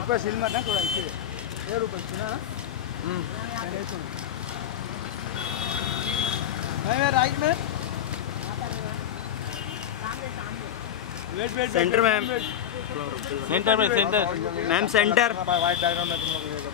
ऊपर सिल मत ना थोड़ा इसे। ये ऊपर सुना ना मैं राइट में। Wait wait center ma'am center में center ma'am center white background में तुम लोग ये देखो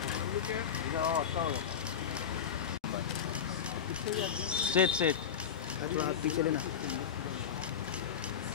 स्ट्रेट स्ट्रेट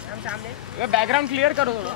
हाथ बैकग्राउंड क्लियर करो थोड़ा।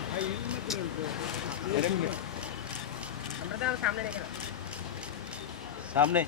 सामने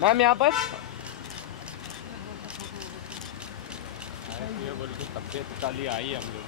मैम यहाँ पर। ये बोल के तबियत काली आई हम लोग।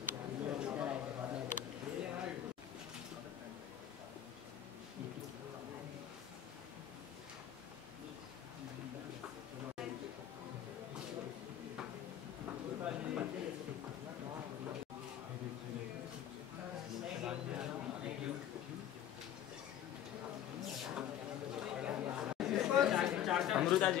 अमृता जी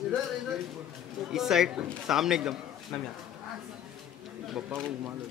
इस साइड सामने एकदम। मैम यहाँ। पप्पा को घुमा लो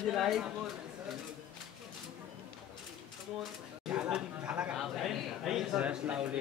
जी राइट रस लावली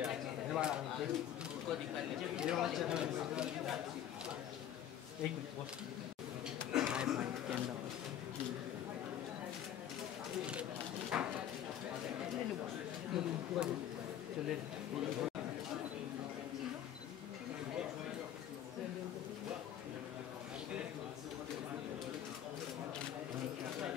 एक